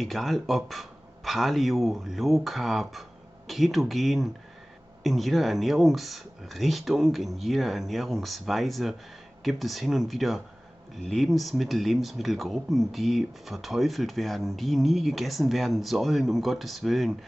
egal ob Paleo, Low Carb, Ketogen, in jeder Ernährungsrichtung, in jeder Ernährungsweise gibt es hin und wieder Lebensmittel, Lebensmittelgruppen, die verteufelt werden, die nie gegessen werden sollen, um Gottes Willen.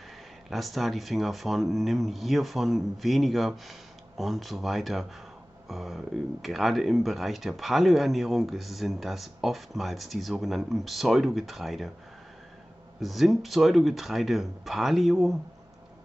Lass da die Finger von, nimm hiervon weniger und so weiter. Äh, gerade im Bereich der Paleoernährung sind das oftmals die sogenannten Pseudogetreide. Sind Pseudogetreide Paleo?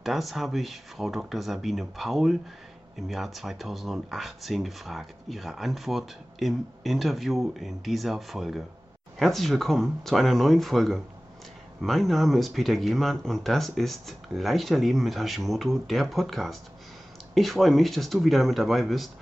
Das habe ich Frau Dr. Sabine Paul im Jahr 2018 gefragt. Ihre Antwort im Interview in dieser Folge. Herzlich willkommen zu einer neuen Folge. Mein Name ist Peter Gehlmann und das ist Leichter Leben mit Hashimoto, der Podcast. Ich freue mich, dass du wieder mit dabei bist,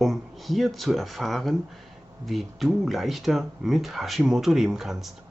um hier zu erfahren, wie du leichter mit Hashimoto leben kannst.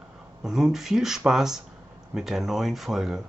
Und nun viel Spaß mit der neuen Folge.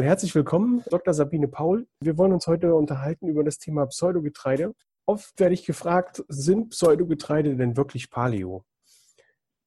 Herzlich willkommen, Dr. Sabine Paul. Wir wollen uns heute unterhalten über das Thema Pseudogetreide. Oft werde ich gefragt, sind Pseudogetreide denn wirklich Paleo?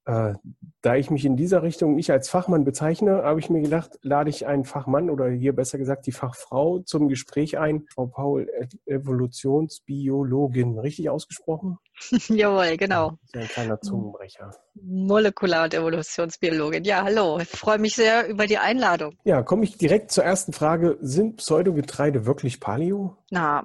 Äh, da ich mich in dieser Richtung nicht als Fachmann bezeichne, habe ich mir gedacht, lade ich einen Fachmann oder hier besser gesagt die Fachfrau zum Gespräch ein. Frau Paul, Evolutionsbiologin, richtig ausgesprochen? Jawohl, genau. Ein kleiner Zungenbrecher. Molekular- und Evolutionsbiologin. Ja, hallo. Ich freue mich sehr über die Einladung. Ja, komme ich direkt zur ersten Frage. Sind Pseudogetreide wirklich Paleo? Na,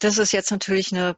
das ist jetzt natürlich eine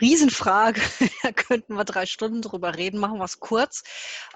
Riesenfrage. da könnten wir drei Stunden drüber reden. Machen wir es kurz.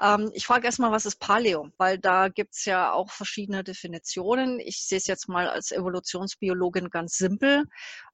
Ähm, ich frage erstmal, was ist Paleo? Weil da gibt es ja auch verschiedene Definitionen. Ich sehe es jetzt mal als Evolutionsbiologin ganz simpel.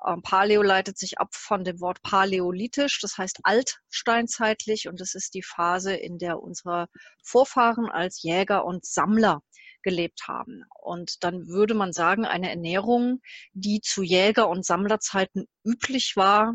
Ähm, Paleo leitet sich ab von dem Wort paläolithisch, das heißt altsteinzeitlich. Und das ist die Phase, in der unsere Vorfahren als Jäger und Sammler gelebt haben. Und dann würde man sagen, eine Ernährung, die zu Jäger- und Sammlerzeiten üblich war,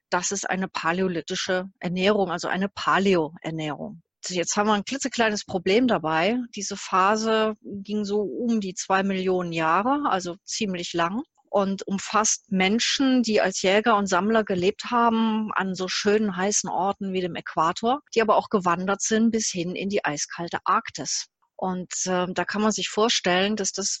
das ist eine paläolithische Ernährung, also eine Paleo-Ernährung. Jetzt haben wir ein klitzekleines Problem dabei. Diese Phase ging so um die zwei Millionen Jahre, also ziemlich lang und umfasst Menschen, die als Jäger und Sammler gelebt haben an so schönen heißen Orten wie dem Äquator, die aber auch gewandert sind bis hin in die eiskalte Arktis. Und äh, da kann man sich vorstellen, dass das,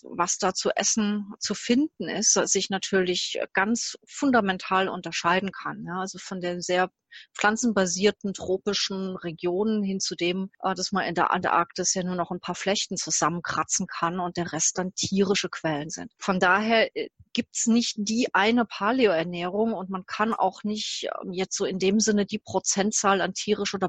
was da zu essen zu finden ist, sich natürlich ganz fundamental unterscheiden kann. Ja? Also von der sehr pflanzenbasierten tropischen Regionen hin zu dem, äh, dass man in der Antarktis ja nur noch ein paar Flechten zusammenkratzen kann und der Rest dann tierische Quellen sind. Von daher äh, gibt's nicht die eine Paleoernährung und man kann auch nicht ähm, jetzt so in dem Sinne die Prozentzahl an tierisch oder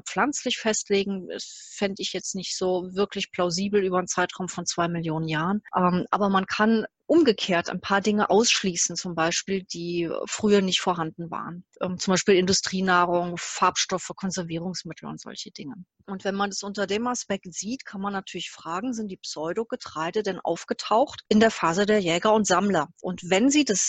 pflanzlich festlegen. Das fände ich jetzt nicht so wirklich plausibel über einen Zeitraum von zwei Millionen Jahren. Ähm, aber man kann umgekehrt ein paar Dinge ausschließen, zum Beispiel, die früher nicht vorhanden waren. Ähm, zum Beispiel Industrienahrung, Farbstoffe, Konservierungsmittel und solche Dinge. Und wenn man es unter dem Aspekt sieht, kann man natürlich fragen, sind die Pseudogetreide denn aufgetaucht in der Phase der Jäger und Sammler? Und wenn sie das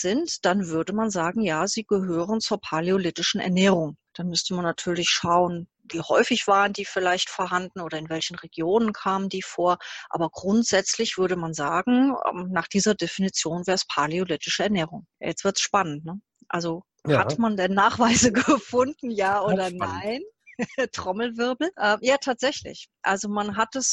sind, dann würde man sagen, ja, sie gehören zur paläolithischen Ernährung. Dann müsste man natürlich schauen, wie häufig waren die vielleicht vorhanden oder in welchen Regionen kamen die vor. Aber grundsätzlich würde man sagen, ähm, nach dieser Definition wäre es paläolithische Ernährung. Jetzt wird es spannend. Ne? Also ja. hat man denn Nachweise gefunden, ja oder nein? Trommelwirbel. Äh, ja, tatsächlich. Also man hat es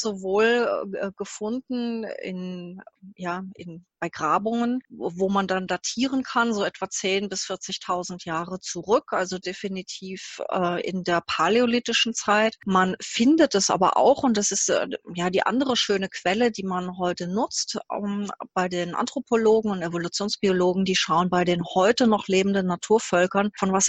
sowohl äh, gefunden in, ja, in bei Grabungen, wo man dann datieren kann, so etwa 10 bis 40.000 Jahre zurück, also definitiv äh, in der paläolithischen Zeit. Man findet es aber auch, und das ist äh, ja die andere schöne Quelle, die man heute nutzt, um, bei den Anthropologen und Evolutionsbiologen, die schauen bei den heute noch lebenden Naturvölkern, von was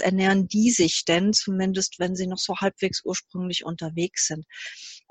ernähren die sich denn, zumindest wenn sie noch so halbwegs ursprünglich unterwegs sind.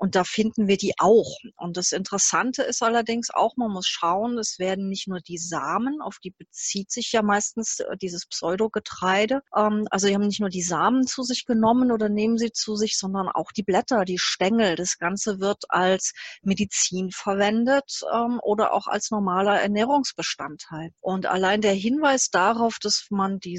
Und da finden wir die auch. Und das Interessante ist allerdings auch, man muss schauen, es werden nicht nur die Samen, auf die bezieht sich ja meistens äh, dieses Pseudogetreide. Ähm, also sie haben nicht nur die Samen zu sich genommen oder nehmen sie zu sich, sondern auch die Blätter, die Stängel. Das Ganze wird als Medizin verwendet ähm, oder auch als normaler Ernährungsbestandteil. Und allein der Hinweis darauf, dass man die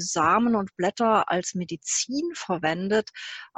Samen und Blätter als Medizin verwendet,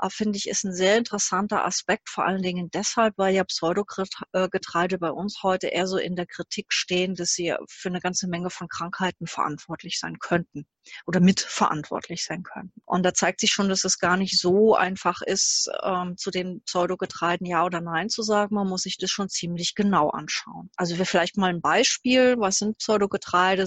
äh, finde ich, ist ein sehr interessanter Aspekt, vor allen Dingen deshalb, weil ja Pseudogetreide bei uns heute eher so in der Kritik stehen, dass sie für eine ganze Menge von Krankheiten verantwortlich sein könnten. Oder mitverantwortlich sein könnten. Und da zeigt sich schon, dass es gar nicht so einfach ist, ähm, zu den Pseudogetreiden ja oder nein zu sagen. Man muss sich das schon ziemlich genau anschauen. Also wir vielleicht mal ein Beispiel. Was sind Pseudogetreide?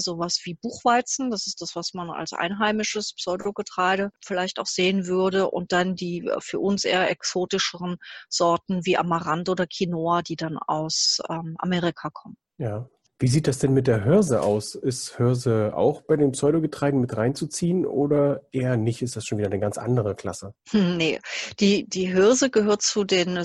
Sowas wie Buchweizen. Das ist das, was man als einheimisches Pseudogetreide vielleicht auch sehen würde. Und dann die äh, für uns eher exotischeren Sorten wie Amaranth oder Quinoa, die dann aus ähm, Amerika kommen. Ja, wie sieht das denn mit der Hörse aus? Ist Hörse auch bei den Pseudogetreiden mit reinzuziehen oder eher nicht? Ist das schon wieder eine ganz andere Klasse? Hm, nee, die, die Hirse gehört zu den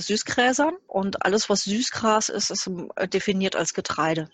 Süßgräsern und alles, was Süßgras ist, ist äh, definiert als Getreide.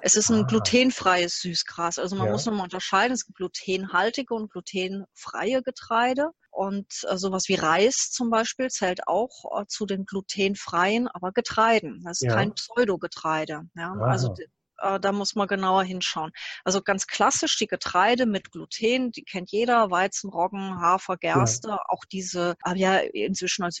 Es ist ein ah. glutenfreies Süßgras. Also man ja. muss nochmal unterscheiden. Es gibt glutenhaltige und glutenfreie Getreide. Und äh, sowas wie Reis zum Beispiel zählt auch äh, zu den glutenfreien, aber Getreiden. Das ist ja. kein Pseudogetreide. Ja? Also äh, da muss man genauer hinschauen. Also ganz klassisch die Getreide mit Gluten, die kennt jeder, Weizen, Roggen, Hafer, Gerste, ja. auch diese, äh, ja inzwischen als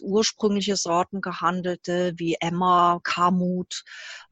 ursprüngliche Sorten gehandelte, wie Emmer, Kamut,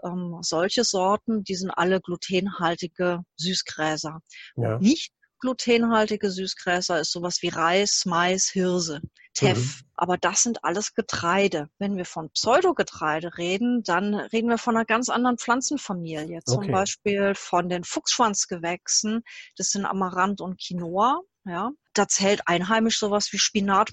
ähm, solche Sorten, die sind alle glutenhaltige Süßgräser. Ja. Nicht glutenhaltige Süßgräser ist sowas wie Reis, Mais, Hirse, Teff. Mhm. Aber das sind alles Getreide. Wenn wir von Pseudogetreide reden, dann reden wir von einer ganz anderen Pflanzenfamilie. Zum okay. Beispiel von den Fuchsschwanzgewächsen. Das sind Amaranth und Quinoa. Ja, da zählt einheimisch sowas wie Spinat,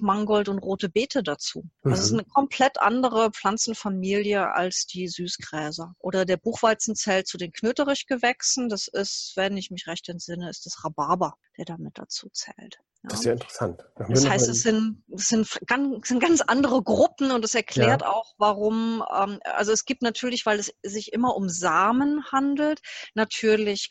Mangold und rote Beete dazu. Mhm. Das ist mhm. eine komplett andere Pflanzenfamilie als die Süßgräser. Oder der Buchweizen zählt zu den Knöterichgewächsen. Das ist, wenn ich mich recht entsinne, ist das Rhabarber, der damit dazu zählt. Das ist ja interessant. Das heißt, es sind, es sind, ganz, sind ganz andere Gruppen und es erklärt ja. auch, warum, ähm, also es gibt natürlich, weil es sich immer um Samen handelt, natürlich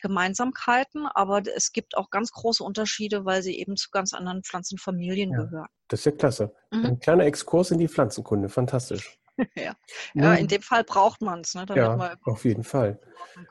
Gemeinsamkeiten, aber es gibt auch ganz große Unterschiede, weil sie eben zu ganz anderen Pflanzenfamilien ja. gehören. Das ist ja klasse. Mhm. Ein kleiner Exkurs in die Pflanzenkunde, fantastisch. Ja. ja, in dem Fall braucht man es. Ne, ja, auf jeden Fall.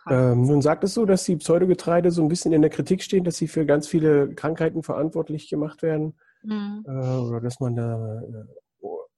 Ähm, nun sagt es so, dass die Pseudogetreide so ein bisschen in der Kritik stehen, dass sie für ganz viele Krankheiten verantwortlich gemacht werden. Mhm. Äh, oder dass man da äh,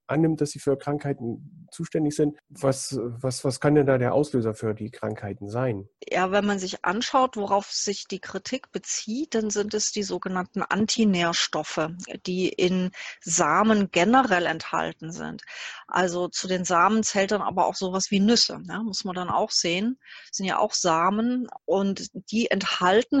annimmt, dass sie für Krankheiten zuständig sind. Was, was, was kann denn da der Auslöser für die Krankheiten sein? Ja, wenn man sich anschaut, worauf sich die Kritik bezieht, dann sind es die sogenannten Antinährstoffe, die in Samen generell enthalten sind. Also zu den Samen zählt dann aber auch sowas wie Nüsse, ja, muss man dann auch sehen. Das sind ja auch Samen und die enthalten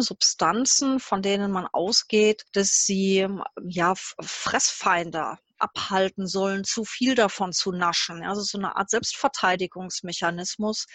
Substanzen, von denen man ausgeht, dass sie ja Fressfeinde abhalten sollen, zu viel davon zu naschen. Also so eine Art Selbstverteidigungsmechanismus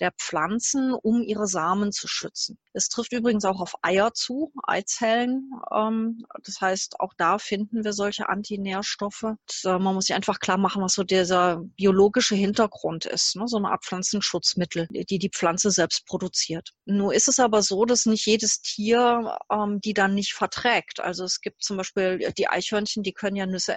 der Pflanzen, um ihre Samen zu schützen. Es trifft übrigens auch auf Eier zu, Eizellen. Ähm, das heißt, auch da finden wir solche Antinährstoffe. Äh, man muss sich einfach klar machen, was so dieser biologische Hintergrund ist. Ne? So eine Art Pflanzenschutzmittel, die die Pflanze selbst produziert. Nur ist es aber so, dass nicht jedes Tier ähm, die dann nicht verträgt. Also es gibt zum Beispiel die Eichhörnchen, die können ja Nüsse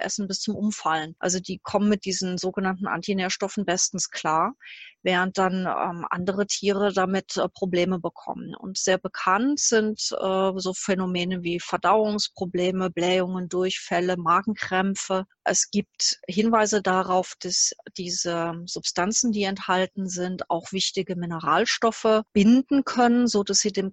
essen bis zum Umfallen. Also die kommen mit diesen sogenannten Antinährstoffen bestens klar während dann ähm, andere Tiere damit äh, Probleme bekommen. Und sehr bekannt sind äh, so Phänomene wie Verdauungsprobleme, Blähungen, Durchfälle, Magenkrämpfe. Es gibt Hinweise darauf, dass diese Substanzen, die enthalten sind, auch wichtige Mineralstoffe binden können, so dass sie dem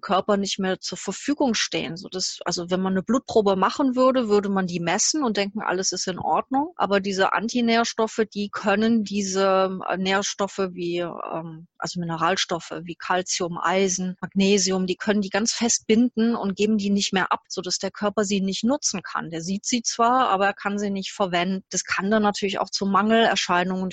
Körper nicht mehr zur Verfügung stehen. So dass, also wenn man eine Blutprobe machen würde, würde man die messen und denken, alles ist in Ordnung. Aber diese Antinährstoffe, die können diese äh, Nährstoffe wie ähm, also Mineralstoffe wie Calcium, Eisen, Magnesium, die können die ganz fest binden und geben die nicht mehr ab, sodass der Körper sie nicht nutzen kann. Der sieht sie zwar, aber er kann sie nicht verwenden. Das kann dann natürlich auch zu Mangelerscheinungen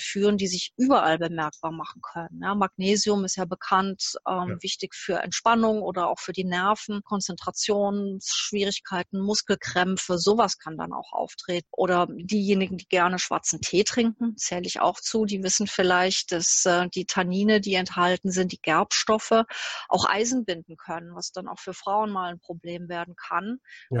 führen, die sich überall bemerkbar machen können. Ja, Magnesium ist ja bekannt, ähm, ja. wichtig für Entspannung oder auch für die Nerven, Konzentrationsschwierigkeiten, Muskelkrämpfe, sowas kann dann auch auftreten. Oder diejenigen, die gerne schwarzen Tee trinken, zähle ich auch zu, die wissen vielleicht, dass äh, die Tannine, die enthalten sind, die Gerbstoffe, auch Eisen binden können, was dann auch für Frauen mal ein Problem werden kann. Ja.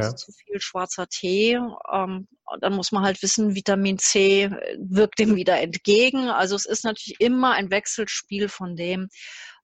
Also zu viel schwarzer Tee. Ähm, dann muss man halt wissen, Vitamin C wirkt dem wieder entgegen. Also es ist natürlich immer ein Wechselspiel von dem,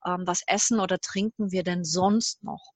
ähm, was essen oder trinken wir denn sonst noch?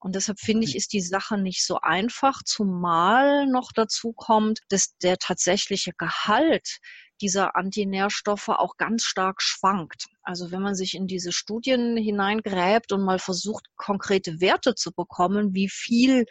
Und deshalb finde ich, ist die Sache nicht so einfach, zumal noch dazu kommt, dass der tatsächliche Gehalt dieser Antinährstoffe auch ganz stark schwankt. Also wenn man sich in diese Studien hineingräbt und mal versucht, konkrete Werte zu bekommen, wie viel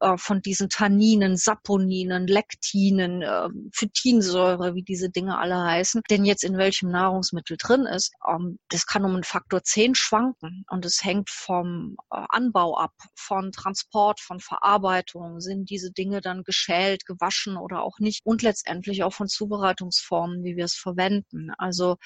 äh, von diesen Tanninen, Saponinen, Lektinen, äh, Phytinsäure, wie diese Dinge alle heißen, denn jetzt in welchem Nahrungsmittel drin ist, ähm, das kann um einen Faktor 10 schwanken. Und es hängt vom äh, Anbau ab, von Transport, von Verarbeitung. Sind diese Dinge dann geschält, gewaschen oder auch nicht? Und letztendlich auch von Zubereitungsformen, wie wir es verwenden. Also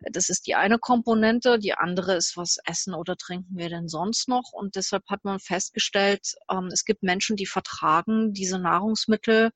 das ist die eine Komponente. Die andere ist, was essen oder trinken wir denn sonst noch? Und deshalb hat man festgestellt, ähm, es gibt Menschen, die vertragen diese Nahrungsmittel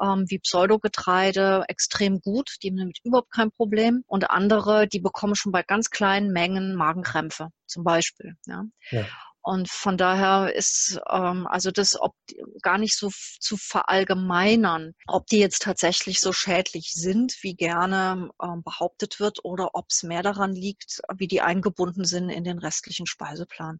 ähm, wie Pseudogetreide extrem gut. Die haben damit überhaupt kein Problem. Und andere, die bekommen schon bei ganz kleinen Mengen Magenkrämpfe zum Beispiel. Ja. ja. Und von daher ist ähm, also das ob, gar nicht so zu verallgemeinern, ob die jetzt tatsächlich so schädlich sind, wie gerne ähm, behauptet wird, oder ob es mehr daran liegt, wie die eingebunden sind in den restlichen Speiseplan.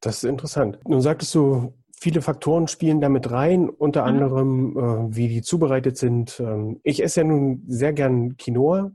Das ist interessant. Nun sagtest du, viele Faktoren spielen damit rein, unter mhm. anderem, äh, wie die zubereitet sind. Ähm, ich esse ja nun sehr gern Quinoa.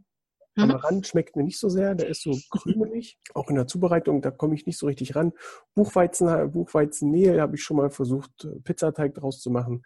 Mhm. Amaranth schmeckt mir nicht so sehr, der ist so krümelig. Auch in der Zubereitung, da komme ich nicht so richtig ran. Buchweizen, Buchweizenmehl habe ich schon mal versucht, Pizzateig draus zu machen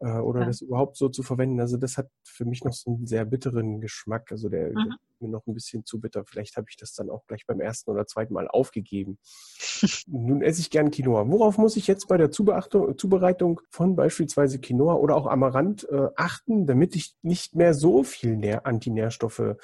äh, oder ja. das überhaupt so zu verwenden. Also das hat für mich noch so einen sehr bitteren Geschmack. Also der, mhm. der ist mir noch ein bisschen zu bitter. Vielleicht habe ich das dann auch gleich beim ersten oder zweiten Mal aufgegeben. Nun esse ich gern Quinoa. Worauf muss ich jetzt bei der Zubereitung von beispielsweise Quinoa oder auch Amaranth äh, achten, damit ich nicht mehr so viel Antinährstoffe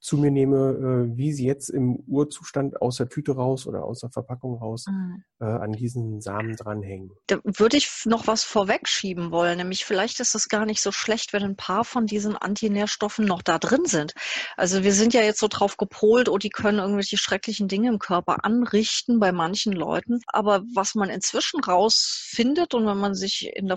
zu mir nehme, äh, wie sie jetzt im Urzustand aus der Tüte raus oder aus der Verpackung raus mhm. äh, an diesen Samen dranhängen. Da würde ich noch was vorwegschieben wollen, nämlich vielleicht ist es gar nicht so schlecht, wenn ein paar von diesen Antinährstoffen noch da drin sind. Also wir sind ja jetzt so drauf gepolt, oh, die können irgendwelche schrecklichen Dinge im Körper anrichten bei manchen Leuten. Aber was man inzwischen rausfindet und wenn man sich in der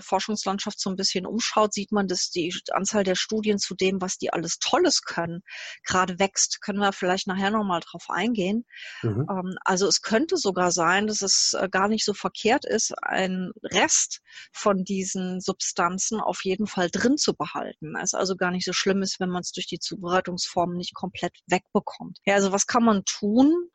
Forschungslandschaft so ein bisschen umschaut, sieht man, dass die Anzahl der Studien zu dem, was die alles Tolles können, gerade gerade wächst, können wir vielleicht nachher nochmal drauf eingehen. Mhm. Ähm, also es könnte sogar sein, dass es äh, gar nicht so verkehrt ist, einen Rest von diesen Substanzen auf jeden Fall drin zu behalten. Es also gar nicht so schlimm ist, wenn man es durch die Zubereitungsformen nicht komplett wegbekommt. Ja, also was kann man tun?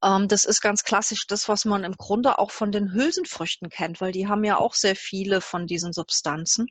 Ähm, das ist ganz klassisch das, was man im Grunde auch von den Hülsenfrüchten kennt, weil die haben ja auch sehr viele von diesen Substanzen.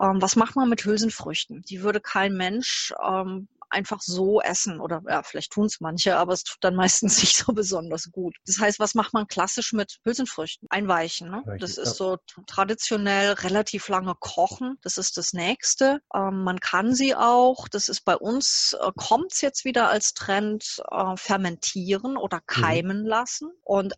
Ähm, was macht man mit Hülsenfrüchten? Die würde kein Mensch ähm, einfach so essen oder ja, vielleicht tun es manche, aber es tut dann meistens nicht so besonders gut. Das heißt, was macht man klassisch mit Hülsenfrüchten? Einweichen. Ne? Das ist so traditionell relativ lange kochen. Das ist das Nächste. Ähm, man kann sie auch, das ist bei uns, äh, kommt es jetzt wieder als Trend, äh, fermentieren oder mhm. keimen mhm. lassen. Und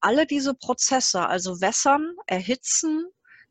alle diese Prozesse, also wässern, erhitzen,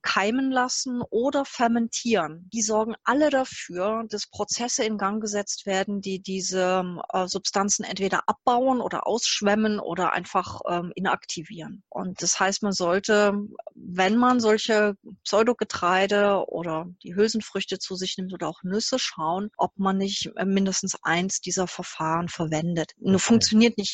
keimen lassen oder fermentieren. Die sorgen alle dafür, dass Prozesse in Gang gesetzt werden, die diese äh, Substanzen entweder abbauen oder ausschwemmen oder einfach ähm, inaktivieren. Und das heißt, man sollte, wenn man solche Pseudogetreide oder die Hülsenfrüchte zu sich nimmt oder auch Nüsse, schauen, ob man nicht äh, mindestens eins dieser Verfahren verwendet. Nur funktioniert nicht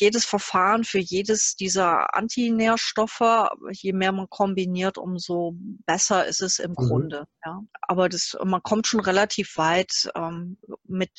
jedes Verfahren für jedes dieser Antinährstoffe. Je mehr man kombiniert, umso besser besser ist es im mhm. Grunde. Ja. Aber das, man kommt schon relativ weit ähm, mit,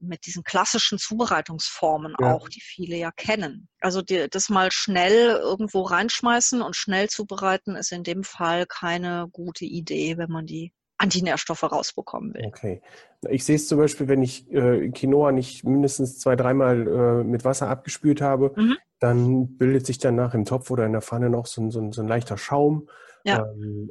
mit diesen klassischen Zubereitungsformen ja. auch, die viele ja kennen. Also die, das mal schnell irgendwo reinschmeißen und schnell zubereiten, ist in dem Fall keine gute Idee, wenn man die Antinährstoffe rausbekommen will. Okay. Ich sehe es zum Beispiel, wenn ich äh, Quinoa nicht mindestens zwei, dreimal äh, mit Wasser abgespült habe, mhm. dann bildet sich danach im Topf oder in der Pfanne noch so, so, so ein leichter Schaum. Ja. Ähm,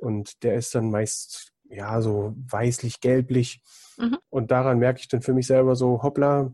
und der ist dann meist ja so weißlich-gelblich. Mhm. Und daran merke ich dann für mich selber so, hoppla,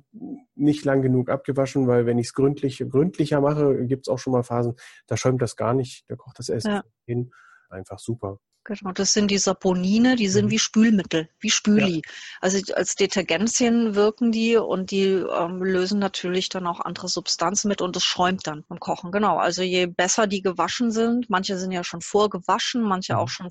nicht lang genug abgewaschen, weil wenn ich es gründlich, gründlicher mache, gibt es auch schon mal Phasen, da schäumt das gar nicht, da kocht das Essen ja. hin. Einfach super. Genau, das sind die Saponine, die sind mhm. wie Spülmittel, wie Spüli. Ja. Also als Detergenzien wirken die und die ähm, lösen natürlich dann auch andere Substanzen mit und es schäumt dann beim Kochen. Genau, also je besser die gewaschen sind, manche sind ja schon vorgewaschen, manche auch mhm. schon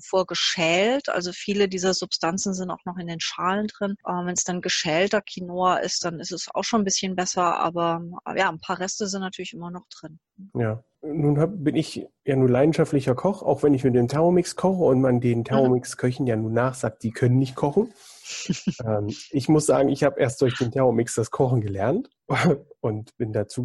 vorgeschält. Also viele dieser Substanzen sind auch noch in den Schalen drin. Ähm, Wenn es dann geschälter Quinoa ist, dann ist es auch schon ein bisschen besser, aber ja, ein paar Reste sind natürlich immer noch drin. Ja, nun hab, bin ich ja nur leidenschaftlicher Koch, auch wenn ich mit dem Thermomix koche und man den mhm. Thermomix-Köchen ja nun nachsagt, die können nicht kochen. ähm, ich muss sagen, ich habe erst durch den Thermomix das Kochen gelernt und bin dazu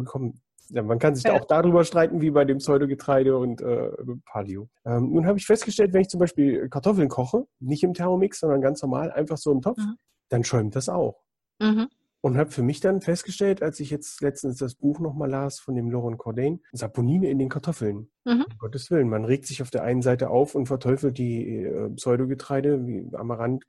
gekommen, Ja, man kann sich ja. da auch darüber streiten, wie bei dem Pseudogetreide und äh, Paleo. Ähm, nun habe ich festgestellt, wenn ich zum Beispiel Kartoffeln koche, nicht im Thermomix, sondern ganz normal, einfach so im Topf, mhm. dann schäumt das auch. Mhm. Und habe für mich dann festgestellt, als ich jetzt letztens das Buch nochmal las von dem Laurent Cordain, Saponine in den Kartoffeln. Mhm. Um Gottes Willen, man regt sich auf der einen Seite auf und verteufelt die äh, Pseudogetreide wie Amaranth,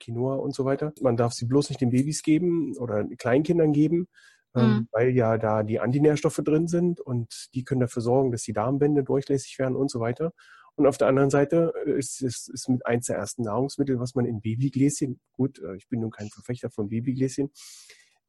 Quinoa und so weiter. Man darf sie bloß nicht den Babys geben oder Kleinkindern geben, ähm, mhm. weil ja da die Antinährstoffe drin sind und die können dafür sorgen, dass die Darmbände durchlässig werden und so weiter. Und auf der anderen Seite äh, ist es ist mit eins der ersten Nahrungsmittel, was man in Babygläschen, gut, äh, ich bin nun kein Verfechter von Babygläschen,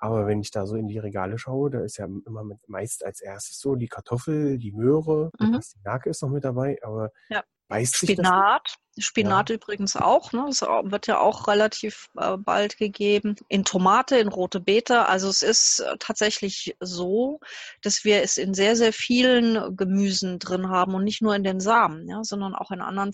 aber wenn ich da so in die Regale schaue, da ist ja immer mit, meist als erstes so die Kartoffel, die Möhre, mhm. die Nake ist noch mit dabei, aber ja. Beißt Spinat, Spinat ja. übrigens auch, ne? Das wird ja auch relativ äh, bald gegeben. In Tomate, in rote Beete. Also es ist äh, tatsächlich so, dass wir es in sehr, sehr vielen Gemüsen drin haben und nicht nur in den Samen, ja, sondern auch in anderen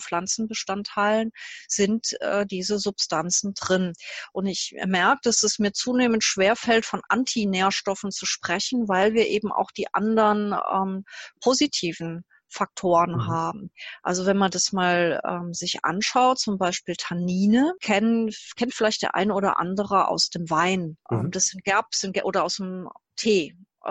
Pflanzenbestandteilen sind äh, diese Substanzen drin. Und ich merke, dass es mir zunehmend schwerfällt, von Antinährstoffen zu sprechen, weil wir eben auch die anderen ähm, positiven Faktoren mhm. haben. Also wenn man das mal ähm, sich anschaut, zum Beispiel Tannine, kennen, kennt vielleicht der eine oder andere aus dem Wein. Ähm, mhm. das sind Gerb, sind, oder aus dem Tee, äh,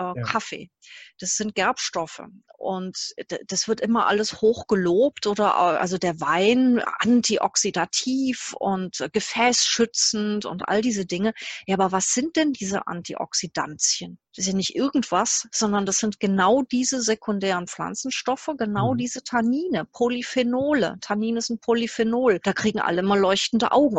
ja. Kaffee. Das sind Gerbstoffe. Und das wird immer alles hochgelobt oder also der Wein antioxidativ und gefäßschützend und all diese Dinge. Ja, aber was sind denn diese Antioxidantien? Das ist ja nicht irgendwas, sondern das sind genau diese sekundären Pflanzenstoffe, genau mhm. diese Tannine, Polyphenole. Tannine ist ein Polyphenol. Da kriegen alle mal leuchtende Augen.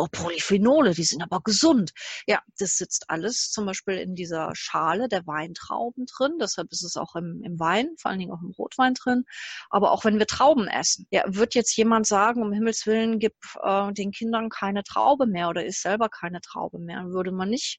Oh, Polyphenole, die sind aber gesund. Ja, das sitzt alles zum Beispiel in dieser Schale der Weintrauben drin. Deshalb ist es auch im, im Wein, vor allen Dingen auch im Rotwein drin. Aber auch wenn wir Trauben essen. Ja, wird jetzt jemand sagen, um Himmels Willen, gib äh, den Kindern keine Traube mehr oder isst selber keine Traube mehr. Würde man nicht.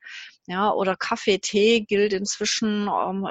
Ja, oder Kaffee, Tee gilt inzwischen ähm,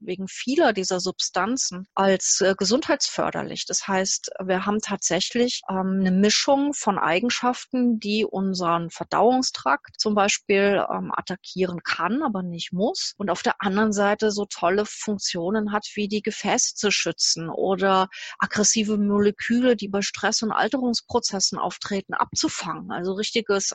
wegen vieler dieser Substanzen als äh, gesundheitsförderlich. Das heißt, wir haben tatsächlich ähm, eine Mischung von Eigenschaften, die unseren Verdauungstrakt zum Beispiel ähm, attackieren kann, aber nicht muss. Und auf der anderen Seite so tolle Funktionen hat, wie die Gefäße zu schützen oder aggressive Moleküle, die bei Stress- und Alterungsprozessen auftreten, abzufangen. Also richtiges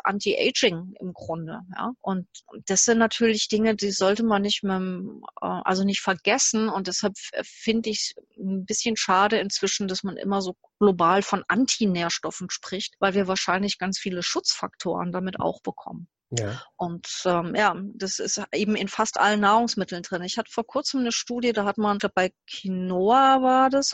Anti-Aging im Grunde. Ja? Und das sind natürlich Dinge, die sollte man nicht mehr ähm, äh, also nicht vergessen. Und deshalb finde ich ein bisschen schade inzwischen, dass man immer so global von Antinährstoffen spricht, weil wir wahrscheinlich ganz viele Schutzfaktoren damit auch bekommen. Ja. Und ähm, ja, das ist eben in fast allen Nahrungsmitteln drin. Ich hatte vor kurzem eine Studie, da hat man bei Quinoa war das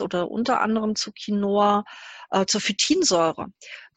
oder unter anderem zu Quinoa äh, zur Phytinsäure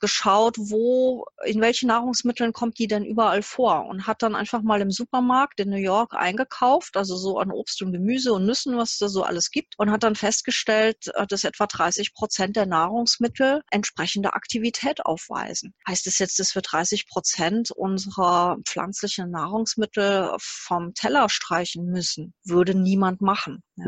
geschaut, wo, in welchen Nahrungsmitteln kommt die denn überall vor und hat dann einfach mal im Supermarkt in New York eingekauft, also so an Obst und Gemüse und Nüssen, was da so alles gibt und hat dann festgestellt, äh, dass etwa 30 Prozent der Nahrungsmittel entsprechende Aktivität aufweisen. Heißt es das jetzt, dass wir 30 Prozent unserer pflanzlichen Nahrungsmittel vom Teller streichen müssen? Würde niemand machen. Ja.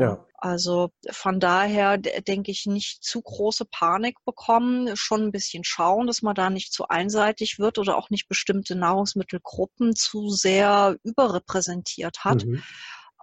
ja. Also von daher denke ich nicht zu große Panik bekommen, schon ein bisschen schauen, dass man da nicht zu einseitig wird oder auch nicht bestimmte Nahrungsmittelgruppen zu sehr überrepräsentiert hat, mhm.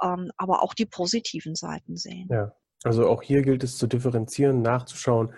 ähm, aber auch die positiven Seiten sehen. Ja. Also auch hier gilt es zu differenzieren, nachzuschauen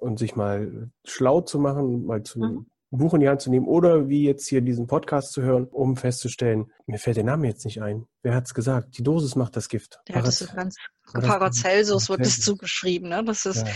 und sich mal schlau zu machen, mal zu mhm. Buch in die Hand zu nehmen oder wie jetzt hier diesen Podcast zu hören, um festzustellen, mir fällt der Name jetzt nicht ein. Wer hat es gesagt? Die Dosis macht das Gift. Ja, das ist ganz Paracelsus wird es zugeschrieben. Ne? Das ist,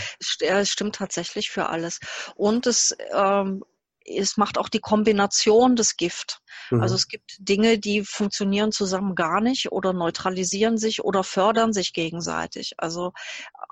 ja. es stimmt tatsächlich für alles. Und es ähm, es macht auch die Kombination des Gift. Mhm. Also es gibt Dinge, die funktionieren zusammen gar nicht oder neutralisieren sich oder fördern sich gegenseitig. Also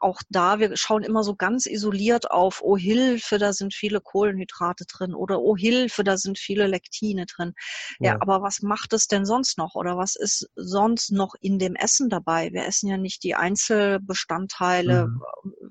auch da, wir schauen immer so ganz isoliert auf, oh Hilfe, da sind viele Kohlenhydrate drin oder oh Hilfe, da sind viele Lektine drin. Ja, ja aber was macht es denn sonst noch oder was ist sonst noch in dem Essen dabei? Wir essen ja nicht die Einzelbestandteile mhm.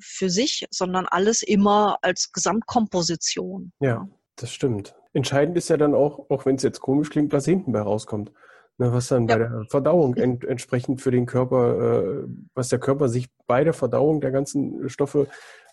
für sich, sondern alles immer als Gesamtkomposition. Ja. Das stimmt. Entscheidend ist ja dann auch, auch wenn es jetzt komisch klingt, was hinten bei rauskommt. Ne, was dann ja. bei der Verdauung ent, entsprechend für den Körper, äh, was der Körper sich bei der Verdauung der ganzen Stoffe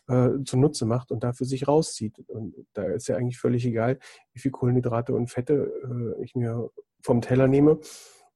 äh, zunutze macht und dafür sich rauszieht. Und da ist ja eigentlich völlig egal, wie viel Kohlenhydrate und Fette äh, ich mir vom Teller nehme.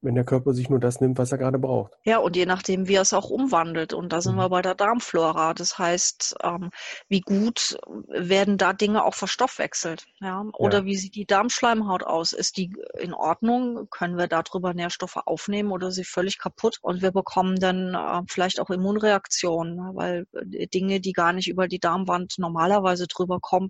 Wenn der Körper sich nur das nimmt, was er gerade braucht. Ja, und je nachdem, wie er es auch umwandelt. Und da sind mhm. wir bei der Darmflora. Das heißt, ähm, wie gut werden da Dinge auch verstoffwechselt? Ja? Oder ja. wie sieht die Darmschleimhaut aus? Ist die in Ordnung? Können wir darüber Nährstoffe aufnehmen oder sie völlig kaputt? Und wir bekommen dann äh, vielleicht auch Immunreaktionen, ne? weil äh, Dinge, die gar nicht über die Darmwand normalerweise drüber kommen,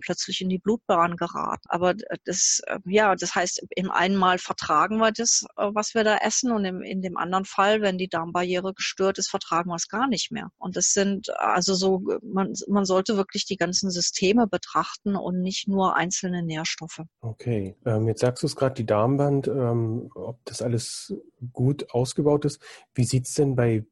plötzlich in die Blutbahn geraten. Aber das, äh, ja, das heißt, im einen Mal vertragen wir das, äh, was wir da essen und im, in dem anderen Fall, wenn die Darmbarriere gestört ist, vertragen wir es gar nicht mehr. Und das sind also so, man, man sollte wirklich die ganzen Systeme betrachten und nicht nur einzelne Nährstoffe. Okay, ähm, jetzt sagst du es gerade, die Darmwand, ähm, ob das alles gut ausgebaut ist. Wie sieht es denn bei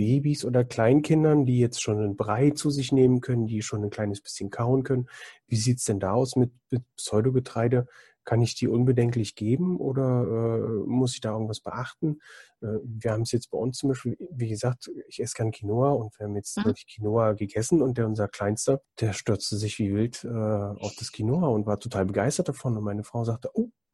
Babys oder Kleinkindern, die jetzt schon einen Brei zu sich nehmen können, die schon ein kleines bisschen kauen können. Wie sieht es denn da aus mit, mit Pseudogetreide? Kann ich die unbedenklich geben oder äh, muss ich da irgendwas beachten? Äh, wir haben es jetzt bei uns zum Beispiel, wie gesagt, ich esse gern Quinoa und wir haben jetzt mhm. Quinoa gegessen und der unser Kleinster, der stürzte sich wie wild äh, auf das Quinoa und war total begeistert davon. Und meine Frau sagte, oh,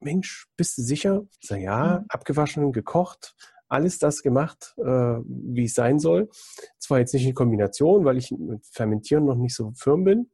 Mensch, bist du sicher? Ich sage, ja, mhm. abgewaschen, gekocht, alles das gemacht, äh, wie es sein soll. Zwar jetzt nicht in Kombination, weil ich mit Fermentieren noch nicht so firm bin.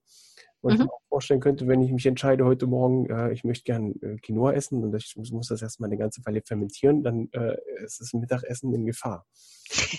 Und mhm. ich mir auch vorstellen könnte, wenn ich mich entscheide heute Morgen, äh, ich möchte gern äh, Quinoa essen und ich muss, das erstmal eine ganze Weile fermentieren, dann äh, ist das Mittagessen in Gefahr.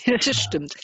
das stimmt.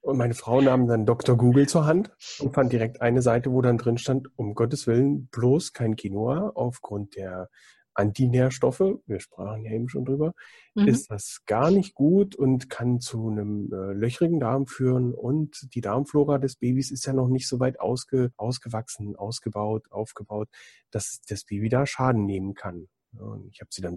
Und meine Frau nahm dann Dr. Google zur Hand und fand direkt eine Seite, wo dann drin stand, um Gottes Willen bloß kein Quinoa aufgrund der Antinährstoffe, wir sprachen ja eben schon drüber, mhm. ist das gar nicht gut und kann zu einem äh, löchrigen Darm führen. Und die Darmflora des Babys ist ja noch nicht so weit ausge, ausgewachsen, ausgebaut, aufgebaut, dass das Baby da Schaden nehmen kann. Und ich habe sie dann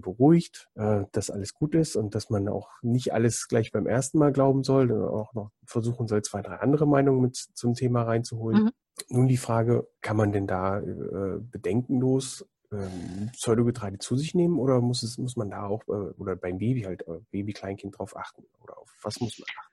beruhigt, äh, dass alles gut ist und dass man auch nicht alles gleich beim ersten Mal glauben soll, auch noch versuchen soll, zwei, drei andere Meinungen mit zum Thema reinzuholen. Mhm. Nun die Frage, kann man denn da äh, bedenkenlos ähm, Pseudogetreide zu sich nehmen oder muss es, muss man da auch, äh, oder beim Baby halt, äh, Baby, Kleinkind drauf achten? Oder auf was muss man achten?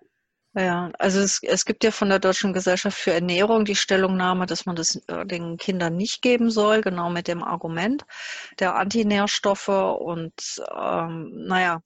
Ja, also es, es gibt ja von der Deutschen Gesellschaft für Ernährung die Stellungnahme, dass man das äh, den Kindern nicht geben soll, genau mit dem Argument der Antinährstoffe und ähm, naja,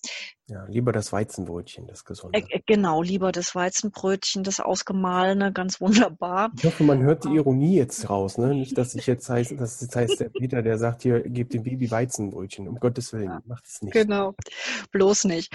ja, lieber das Weizenbrötchen, das gesunde. Äh, äh, genau, lieber das Weizenbrötchen, das ausgemahlene, ganz wunderbar. Ich hoffe, man hört die Ironie jetzt raus, ne? Nicht, dass ich jetzt heißt, dass jetzt heißt der Peter, der sagt hier, gebt dem Baby Weizenbrötchen. Um Gottes Willen, macht es nicht. Genau, bloß nicht.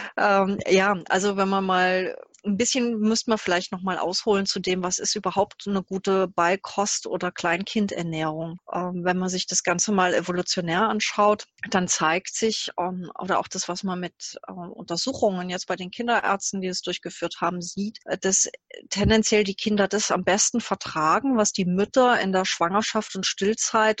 Ähm, ja, also wenn man mal ein bisschen müsste man vielleicht noch mal ausholen zu dem, was ist überhaupt eine gute Beikost- oder Kleinkindernährung. Ähm, wenn man sich das Ganze mal evolutionär anschaut, dann zeigt sich, ähm, oder auch das, was man mit äh, Untersuchungen jetzt bei den Kinderärzten, die es durchgeführt haben, sieht, äh, dass tendenziell die Kinder das am besten vertragen, was die Mütter in der Schwangerschaft und Stillzeit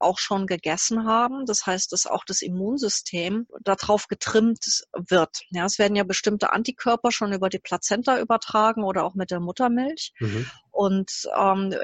auch schon gegessen haben. Das heißt, dass auch das Immunsystem darauf getrimmt wird. Ja, es werden ja bestimmte Antikörper schon über die Plazenta übertragen oder auch mit der Muttermilch. Mhm. Und ähm,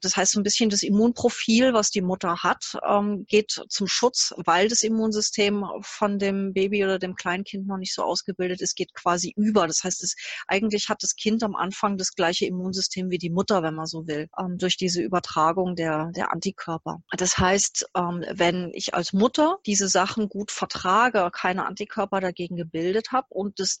das heißt, so ein bisschen das Immunprofil, was die Mutter hat, ähm, geht zum Schutz, weil das Immunsystem von dem Baby oder dem Kleinkind noch nicht so ausgebildet ist, geht quasi über. Das heißt, es, eigentlich hat das Kind am Anfang das gleiche Immunsystem wie die Mutter, wenn man so will, ähm, durch diese Übertragung der, der Antikörper. Das heißt, ähm, wenn ich als Mutter diese Sachen gut vertrage, keine Antikörper dagegen gebildet habe und das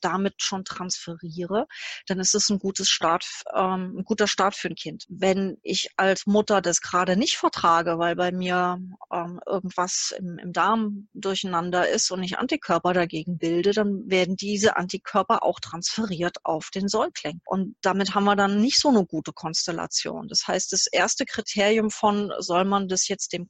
damit schon transferiere, dann ist es ein gutes Start, ähm, ein guter Start für ein Kind. Wenn ich als Mutter das gerade nicht vertrage, weil bei mir ähm, irgendwas im, im Darm durcheinander ist und ich Antikörper dagegen bilde, dann werden diese Antikörper auch transferiert auf den Säugling. Und damit haben wir dann nicht so eine gute Konstellation. Das heißt, das erste Kriterium von, soll man das jetzt dem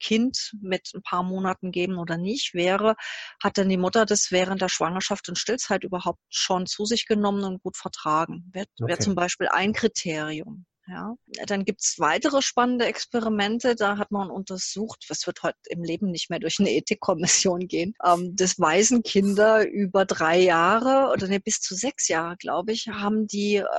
Kind mit ein paar Monaten geben oder nicht, wäre, hat denn die Mutter das während der Schwangerschaft und Stillzeit überhaupt schon zu sich genommen und gut vertragen? Wäre okay. wär zum Beispiel ein Kriterium. Ja. Dann gibt's weitere spannende Experimente. Da hat man untersucht, was wird heute im Leben nicht mehr durch eine Ethikkommission gehen, ähm, dass Waisenkinder über drei Jahre oder nee, bis zu sechs Jahre, glaube ich, haben die äh,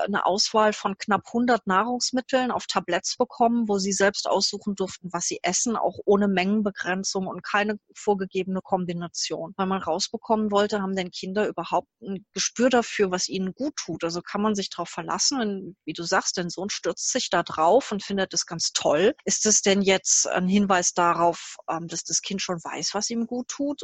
eine Auswahl von knapp 100 Nahrungsmitteln auf Tabletts bekommen, wo sie selbst aussuchen durften, was sie essen, auch ohne Mengenbegrenzung und keine vorgegebene Kombination. Weil man rausbekommen wollte, haben denn Kinder überhaupt ein Gespür dafür, was ihnen gut tut. Also kann man sich darauf verlassen, wenn, wie du sagst, dein Sohn stürzt stürzt sich da drauf und findet es ganz toll. Ist es denn jetzt ein Hinweis darauf, ähm, dass das Kind schon weiß, was ihm gut tut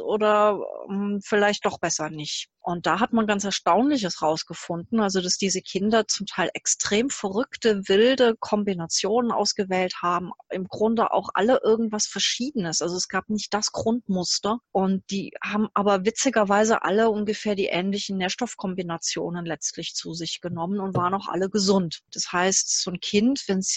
oder ähm, vielleicht doch besser nicht? Und da hat man ganz Erstaunliches rausgefunden, also dass diese Kinder zum Teil extrem verrückte, wilde Kombinationen ausgewählt haben, im Grunde auch alle irgendwas Verschiedenes. Also es gab nicht das Grundmuster und die haben aber witzigerweise alle ungefähr die ähnlichen Nährstoffkombinationen letztlich zu sich genommen und waren auch alle gesund. Das heißt, so ein Kind, wenn es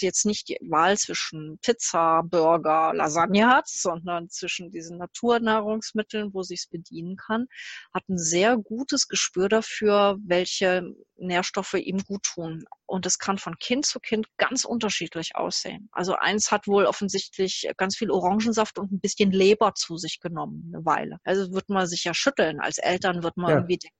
jetzt nicht die Wahl zwischen Pizza, Burger, Lasagne hat, sondern zwischen diesen Naturnahrungsmitteln, wo sich es bedienen kann, hat ein sehr gutes Gespür dafür, welche Nährstoffe ihm gut tun. Und es kann von Kind zu Kind ganz unterschiedlich aussehen. Also eins hat wohl offensichtlich ganz viel Orangensaft und ein bisschen Leber zu sich genommen, eine Weile. Also wird man sich ja schütteln. Als Eltern wird man ja. irgendwie denken,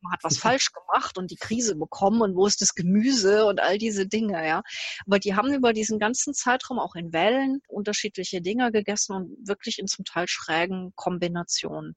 man hat was falsch gemacht und die Krise bekommen und wo ist das Gemüse und all diese Dinge, ja. Aber die haben über diesen ganzen Zeitraum auch in Wellen unterschiedliche Dinge gegessen und wirklich in zum Teil schrägen Kombinationen.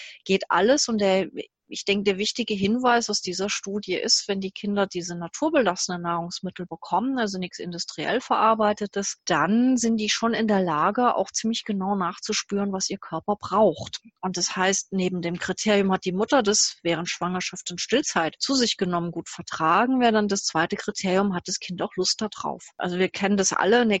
Geht alles und der ich denke, der wichtige Hinweis aus dieser Studie ist, wenn die Kinder diese naturbelassenen Nahrungsmittel bekommen, also nichts industriell verarbeitetes, dann sind die schon in der Lage, auch ziemlich genau nachzuspüren, was ihr Körper braucht. Und das heißt, neben dem Kriterium hat die Mutter das während Schwangerschaft und Stillzeit zu sich genommen gut vertragen, wäre dann das zweite Kriterium, hat das Kind auch Lust darauf. Also wir kennen das alle, ein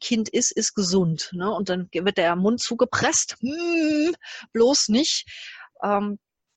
Kind ist, ist gesund. Ne? Und dann wird der Mund zugepresst, hm, bloß nicht.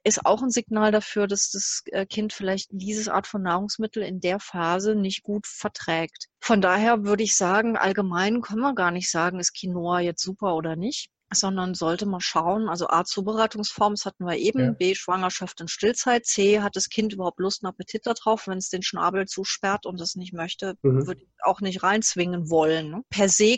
Ist auch ein Signal dafür, dass das äh, Kind vielleicht diese Art von Nahrungsmittel in der Phase nicht gut verträgt. Von daher würde ich sagen, allgemein können wir gar nicht sagen, ist Quinoa jetzt super oder nicht sondern sollte man schauen, also A, Zubereitungsform, das hatten wir eben, ja. B, Schwangerschaft und Stillzeit, C, hat das Kind überhaupt Lust und Appetit darauf, wenn es den Schnabel zusperrt und es nicht möchte, mhm. würde ich auch nicht reinzwingen wollen. Ne? Per se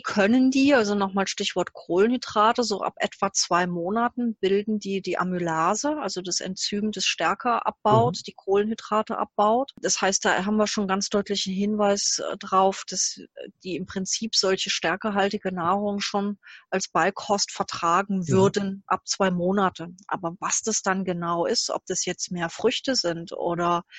können die, also nochmal Stichwort Kohlenhydrate, so ab etwa zwei Monaten bilden die die Amylase, also das Enzym, das Stärke abbaut, mhm. die Kohlenhydrate abbaut. Das heißt, da haben wir schon ganz deutlichen Hinweis äh, drauf, dass die im Prinzip solche stärkehaltige Nahrung schon als Beikost vertragen würden mhm. ab zwei Monate. Aber was das dann genau ist, ob das jetzt mehr Früchte sind oder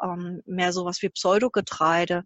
ähm, mehr sowas wie Pseudogetreide,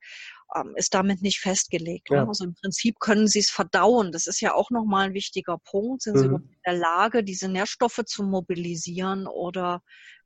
ähm, ist damit nicht festgelegt. Ne? Ja. Also im Prinzip können sie es verdauen. Das ist ja auch nochmal ein wichtiger Punkt. Sind mhm. sie in der Lage, diese Nährstoffe zu mobilisieren oder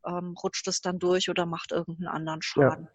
ähm, rutscht es dann durch oder macht irgendeinen anderen Schaden? Ja.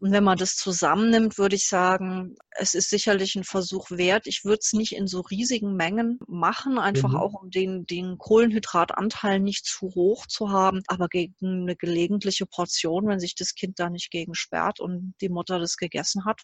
Und wenn man das zusammennimmt, würde ich sagen, es ist sicherlich ein Versuch wert. Ich würde es nicht in so riesigen Mengen machen, einfach mhm. auch um den, den Kohlenhydratanteil nicht zu hoch zu haben, aber gegen eine gelegentliche Portion, wenn sich das Kind da nicht gegen sperrt und die Mutter das gegessen hat,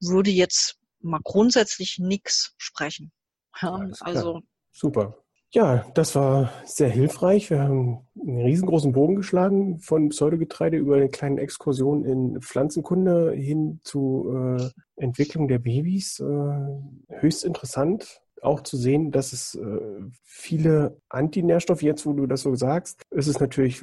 würde jetzt mal grundsätzlich nichts sprechen. Ja, also super. Ja, das war sehr hilfreich. Wir haben einen riesengroßen Bogen geschlagen von Pseudogetreide über eine kleine Exkursion in Pflanzenkunde hin zu äh, Entwicklung der Babys. Äh, höchst interessant auch zu sehen, dass es äh, viele Antinährstoffe, jetzt wo du das so sagst, ist es natürlich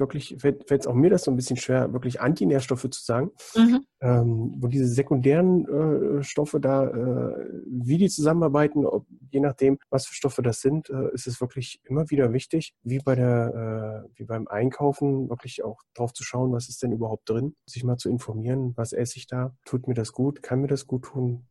wirklich, fällt es auch mir das so ein bisschen schwer, wirklich Antinährstoffe zu sagen, mhm. ähm, wo diese sekundären äh, Stoffe da, äh, wie die zusammenarbeiten, ob, je nachdem, was für Stoffe das sind, äh, ist es wirklich immer wieder wichtig, wie bei der, äh, wie beim Einkaufen, wirklich auch drauf zu schauen, was ist denn überhaupt drin, sich mal zu informieren, was esse ich da, tut mir das gut, kann mir das gut tun,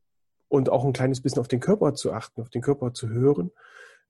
und auch ein kleines bisschen auf den Körper zu achten, auf den Körper zu hören,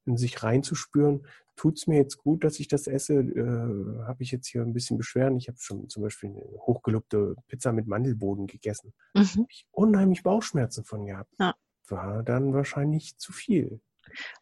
in sich reinzuspüren, tut es mir jetzt gut, dass ich das esse? Äh, habe ich jetzt hier ein bisschen Beschwerden? Ich habe schon zum Beispiel eine hochgelobte Pizza mit Mandelboden gegessen. Mhm. Habe ich unheimlich Bauchschmerzen von gehabt. Ja. War dann wahrscheinlich zu viel.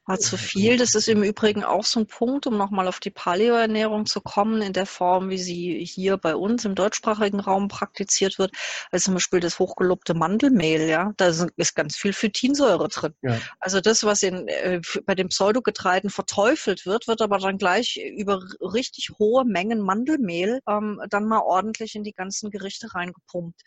War zu viel. Das ist im Übrigen auch so ein Punkt, um nochmal auf die Paleo-Ernährung zu kommen, in der Form, wie sie hier bei uns im deutschsprachigen Raum praktiziert wird. Also zum Beispiel das hochgelobte Mandelmehl, ja, da ist ganz viel Phytinsäure drin. Ja. Also das, was in, äh, bei den Pseudogetreiden verteufelt wird, wird aber dann gleich über richtig hohe Mengen Mandelmehl ähm, dann mal ordentlich in die ganzen Gerichte reingepumpt.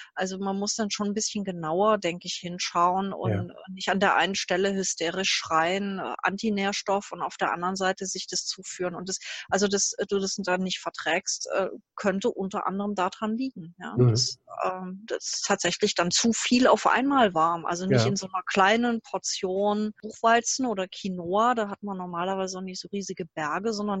Also man muss dann schon ein bisschen genauer, denke ich, hinschauen und ja. nicht an der einen Stelle hysterisch schreien, ein äh, Antinährstoff und auf der anderen Seite sich das zuführen. Und das, also dass äh, du das dann nicht verträgst, äh, könnte unter anderem daran liegen. Ja? Mhm. Das, ähm, das tatsächlich dann zu viel auf einmal war. Also nicht Ja. in so einer kleinen Portion Buchweizen oder Quinoa, da hat man normalerweise auch nicht so riesige Berge, sondern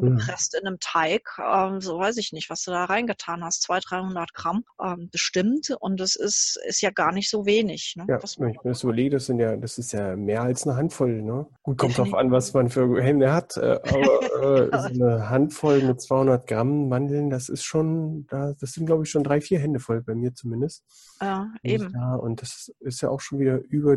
Mhm. gepresst in einem Teig, ähm, so weiß ich nicht, was du da reingetan hast, 200, 300 Gramm ähm, bestimmt. Und das ist, ist ja gar nicht so wenig. Ne? Ja, wenn ich mir das überlege, das sind ja, das ist ja mehr als eine Handvoll, ne? Gut, kommt drauf an, was man für Hände hat, äh, aber äh, so eine Handvoll mit 200 Gramm Mandeln, das ist schon, da, das sind glaube ich schon drei, vier Hände voll, bei mir zumindest. ja, ich eben. Da, und das ist ja auch schon wieder über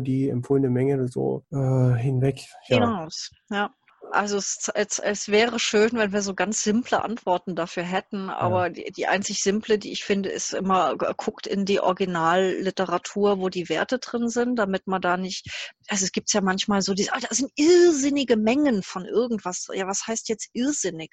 die empfohlene Menge so äh, hinweg. Ja, Hinaus, ja. Also es, es, es wäre schön, wenn wir so ganz simple Antworten dafür hätten, aber die, die einzig simple, die ich finde, ist immer, guckt in die Originalliteratur, wo die Werte drin sind, damit man da nicht, also es gibt ja manchmal so, diese, ah, da sind irrsinnige Mengen von irgendwas. Ja, was heißt jetzt irrsinnig?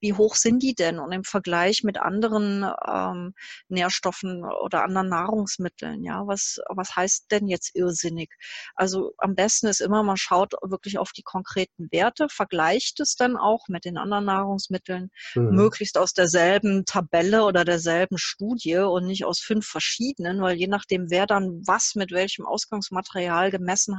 Wie hoch sind die denn? Und im Vergleich mit anderen ähm, Nährstoffen oder anderen Nahrungsmitteln, ja, was, was heißt denn jetzt irrsinnig? Also am besten ist immer, man schaut wirklich auf die konkreten Werte, vergleicht es dann auch mit den anderen Nahrungsmitteln, mhm. möglichst aus derselben Tabelle oder derselben Studie und nicht aus fünf verschiedenen, weil je nachdem, wer dann was mit welchem Ausgangsmaterial gemessen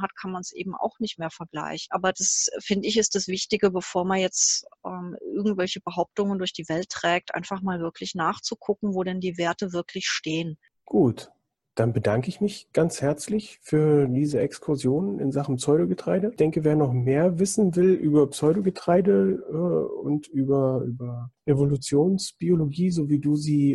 hat, kann man es eben auch nicht mehr vergleichen. Aber das finde ich ist das Wichtige, bevor man jetzt ähm, irgendwelche Behauptungen durch die Welt trägt, einfach mal wirklich nachzugucken, wo denn die Werte wirklich stehen. Gut, dann bedanke ich mich ganz herzlich für diese Exkursion in Sachen Pseudogetreide. Ich denke, wer noch mehr wissen will über Pseudogetreide äh, und über, über Evolutionsbiologie, so wie du sie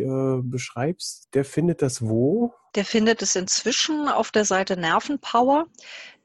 äh, beschreibst, der findet das wo? Der findet es inzwischen auf der Seite Nervenpower,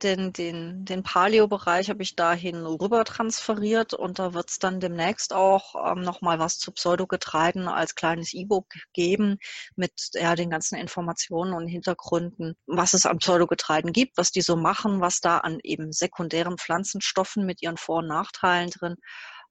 denn den, den Paleo-Bereich habe ich dahin rüber transferiert und da wird es dann demnächst auch ähm, nochmal was zu Pseudogetreiden als kleines E-Book geben mit ja, den ganzen Informationen und Hintergründen, was es an Pseudogetreiden gibt, was die so machen, was da an eben sekundären Pflanzenstoffen mit ihren Vor- und Nachteilen drin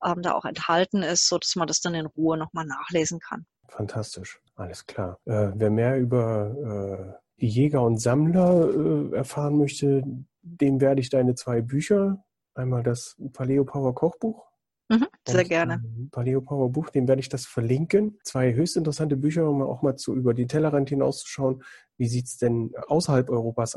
ähm, da auch enthalten ist, so dass man das dann in Ruhe nochmal nachlesen kann. Fantastisch, alles klar. Äh, wer mehr über äh, die Jäger und Sammler äh, erfahren möchte, dem werde ich deine zwei Bücher, einmal das Paleo Power Kochbuch Mhm, sehr und gerne. ein Paleo Power Buch, dem werde ich das verlinken. Zwei höchst interessante Bücher, um auch mal zu über den Tellerrand hinauszuschauen. Wie sieht's denn außerhalb Europas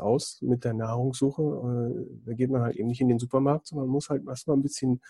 aus mit der Nahrungssuche? Äh, da geht man halt eben nicht in den Supermarkt, sondern muss halt erstmal ein bisschen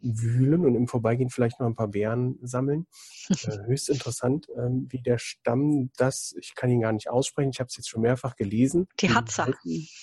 wühlen und im Vorbeigehen vielleicht noch ein paar Beeren sammeln. Äh, höchst interessant, ähm, wie der Stamm das, ich kann ihn gar nicht aussprechen, ich habe es jetzt schon mehrfach gelesen. Die Hatza.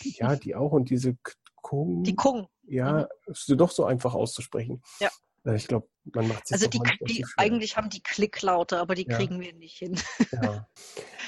Ja, die auch und diese Kung, Die Kung. ja, ist doch so einfach auszusprechen. Ja. Äh, Ich glaube, man macht sich Also die, die eigentlich haben die Klicklaute, aber die Ja. kriegen wir nicht hin. Ja.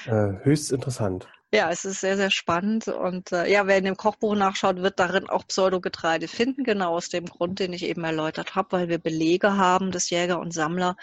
Äh, höchst interessant. Ja, es ist sehr, sehr spannend. Und äh, ja, wer in dem Kochbuch nachschaut, wird darin auch Pseudogetreide finden, genau aus dem Grund, den ich eben erläutert habe, weil wir Belege haben, dass Jäger und Sammler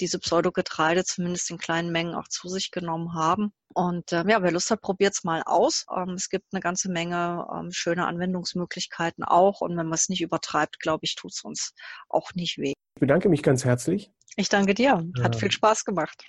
diese Pseudogetreide zumindest in kleinen Mengen auch zu sich genommen haben. Und ähm, ja, wer Lust hat, probiert's mal aus. Ähm, es gibt eine ganze Menge ähm, schöne Anwendungsmöglichkeiten auch. Und wenn man es nicht übertreibt, glaube ich, tut's uns auch nicht weh. Ich bedanke mich ganz herzlich. Ich danke dir. Hat Ja. viel Spaß gemacht.